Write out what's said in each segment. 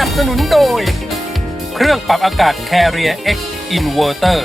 นับสนุนโดย เครื่องปรับอากาศ Carrier X Inverter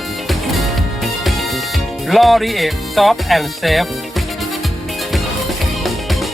l o r i e Soft and Safe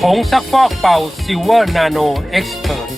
ผงซักฟอกเป่า Silver Nano Expert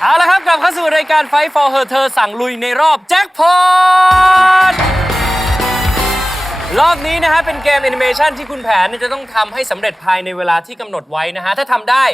เอาละครับ กลับเข้าสู่รายการ Fight for Her เธอสั่งลุยในรอบแจ็คพอต รอบนี้นะฮะเป็นเกมแอนิเมชันที่คุณแผนเนี่ยจะต้องทำให้สำเร็จภายในเวลาที่กำหนดไว้นะฮะ ถ้าทำได้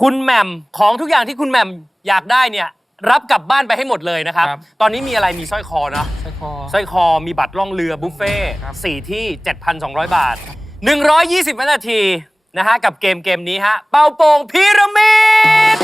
คุณแหม่มของทุกอย่างที่คุณแหม่มอยากได้เนี่ย รับกลับบ้านไปให้หมดเลยนะครับ ครับ ตอนนี้มีอะไรมีสร้อยคอเนาะใช่คอ สร้อยคอมีบัตรล่องเรือบุฟเฟ่ต์ครับ สี่ที่ 7,200 บาท 120 วินาทีนะฮะ กับเกมเกมนี้ฮะ เป่าโป่งพีระมิด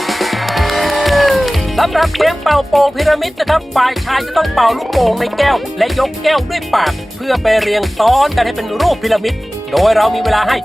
สำหรับเกมเป่าโป่งพีระมิดนะครับ ฝ่ายชายจะต้องเป่าลูกโป่งในแก้ว และยกแก้วด้วยปาก เพื่อไปเรียงซ้อนกันให้เป็นรูปพีระมิด โดยเรามีเวลาให้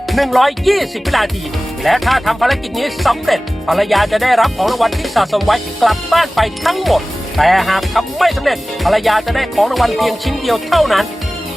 120 วินาที และถ้าทำภารกิจนี้สำเร็จ ภรรยาจะได้รับของรางวัลที่สะสมไว้กลับบ้านไปทั้งหมด แต่หากทำไม่สำเร็จ ภรรยาจะได้ของรางวัลเพียงชิ้นเดียวเท่านั้น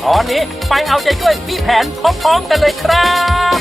ตอนนี้ไปเอาใจช่วยพี่แผนพร้อมๆกันเลยครับ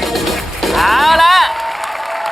เอาละ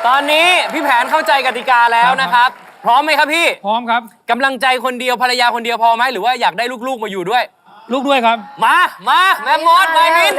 ตอนนี้พี่แผนเข้าใจกติกาแล้วนะครับ พร้อมไหมครับพี่พร้อมครับ กำลังใจคนเดียวภรรยาคนเดียวพอไหมหรือว่าอยากได้ลูกๆมาอยู่ด้วย ลูกด้วยครับมามาแม่มดมามิน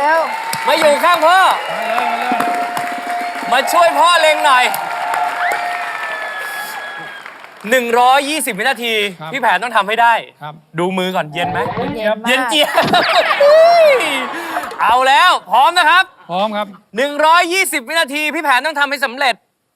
มาอยู่ข้างพ่อ มาช่วยพ่อเล็งหน่อย 120วินาทีครับพี่แผนต้องทำให้ได้ ครับดูมือก่อนเย็นไหมเย็นมากเย็นเจี๊ยบเอาแล้วพร้อมนะครับ พร้อมครับ 120 วินาที พี่แผนต้องทำให้สำเร็จ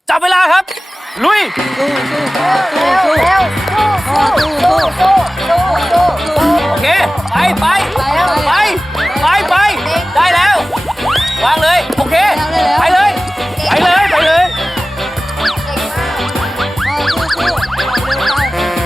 จับเวลาครับ ลุยเร็วสู้สู้สู้สู้สู้โอเค ไปไปไปไปไป ได้แล้ว วางเลย โอเค ไปเลย ไปเลย ไปเลย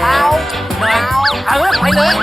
เบาหน่อย เอาไปเลย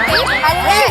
ไปเลย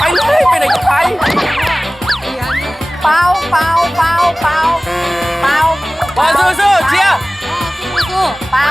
ไปเลยไปไหนก็ไปเบาเบาเบาเบาเบาพอสู้สู้เชียร์เบา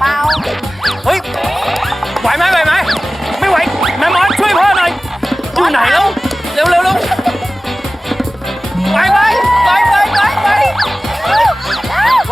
เบาเฮ้ยไหวไหมไหวไหมไม่ไหวแม่มอสช่วยพ่อหน่อยอยู่ไหนแล้วเร็วเร็วเร็วไปไปไปไปไปไป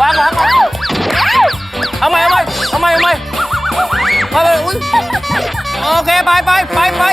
วางวางวางเอาใหม่เอาใหม่เอาใหม่เอาใหม่ไปไปอุ้ย โอเค ไปไปไปไป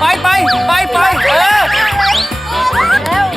ไปไปไปไปเออ เร็ว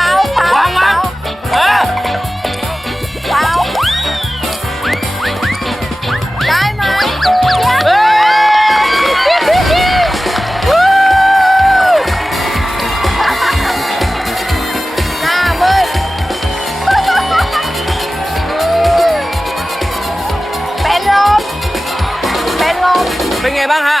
เป็นไงบ้างฮะ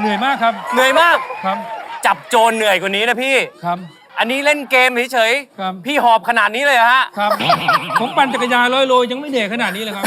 เหนื่อยมากครับ เหนื่อยมาก ครับ จับโจรเหนื่อยกว่านี้นะพี่ ครับ อันนี้เล่นเกมเฉยครับ ๆ พี่หอบขนาดนี้เลยเหรอฮะ ครับ ผมปั่นจักรยานร้อยโลยังไม่เหนื่อยขนาดนี้เลยครับ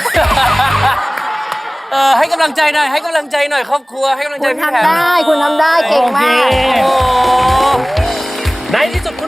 เออให้กำลังใจหน่อย ให้กำลังใจหน่อยครอบครัว ให้กำลังใจคุณพี่แผนทำได้คุณทำได้เก่งมาก โอ้ในที่สุดคุณ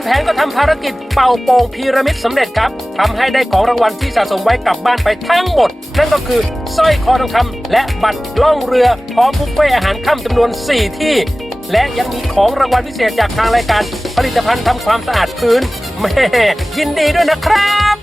แผนก็ทำภารกิจเป่าโป่งพีระมิดสำเร็จครับทำให้ได้ของรางวัลที่สะสมไว้กลับบ้านไปทั้งหมด นั่นก็คือสร้อยคอทองคำและบัตรล่องเรือพร้อมบุฟเฟ่อาหารค่ำจำนวน 4 ที่ และยังมีของรางวัลพิเศษจากทางรายการ ผลิตภัณฑ์ทำความสะอาดพื้นแม่ยินดีด้วยนะครับ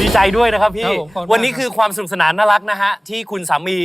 ดีใจด้วยนะครับพี่ครับผมขอบคุณมากวันนี้คือความสนุกสนานน่ารักนะฮะ ที่คุณสามี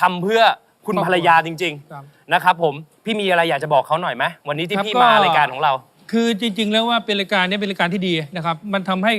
ทำเพื่อคุณครอบครัวภรรยาจริงครับๆนะครับผม พี่มีอะไรอยากจะบอกเขาหน่อยไหมวันนี้ที่ครับพี่ก็มารายการของเรา คือจริง ๆ แล้วว่าเป็นรายการเนี้เป็นรายการที่ดีนะครับ มันทำให้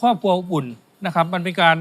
ครอบครัวอบอุ่นนะครับ มันเป็นการ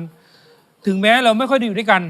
ถึงแม้เราไม่ค่อยได้อยู่ด้วยกัน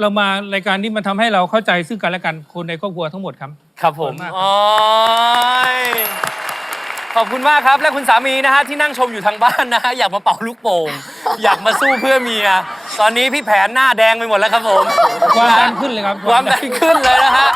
เรามารายการนี้มันทำให้เราเข้าใจซึ่งกันและกันคนในครอบครัวทั้งหมดครับ ครับผมขอบคุณมากโอ้ยขอบคุณมากครับ และคุณสามีนะฮะที่นั่งชมอยู่ทางบ้านนะฮะอยากมาเป่าลูกโป่งอยากมาสู้เพื่อเมีย ตอนนี้พี่แผนหน้าแดงไปหมดแล้วครับผมความดันขึ้นเลยครับความดันขึ้นเลยนะฮะ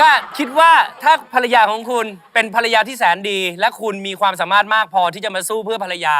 ก็คิดว่าถ้าภรรยาของคุณเป็นภรรยาที่แสนดี และคุณมีความสามารถมากพอที่จะมาสู้เพื่อภรรยา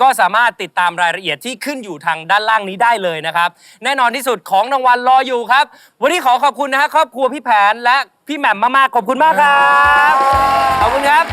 ก็สามารถติดตามรายละเอียดที่ขึ้นอยู่ทางด้านล่างนี้ได้เลยนะครับ แน่นอนที่สุดของรางวัลรออยู่ครับ วันนี้ขอขอบคุณนะฮะครอบครัวพี่แผนและพี่แหม่มมากๆขอบคุณมากครับขอบคุณครับ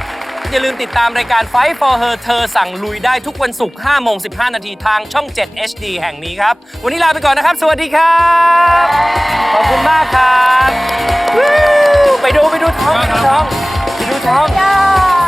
อย่าลืมติดตามรายการ Fight for Her เธอสั่งลุยได้ทุกวันศุกร์5โมง15 นาทีทางช่อง 7 HD แห่งนี้ครับ วันนี้ลาไปก่อนนะครับ สวัสดีครับ ขอบคุณมากครับ ไปดูไปดูท้องไปดูท้องไปดูท้อง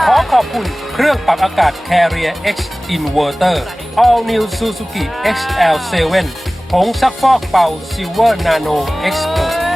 ขอขอบคุณเครื่องปรับอากาศ Carrier X Inverter All New Suzuki XL7 ผงซักฟอกเป่า Silver Nano Expert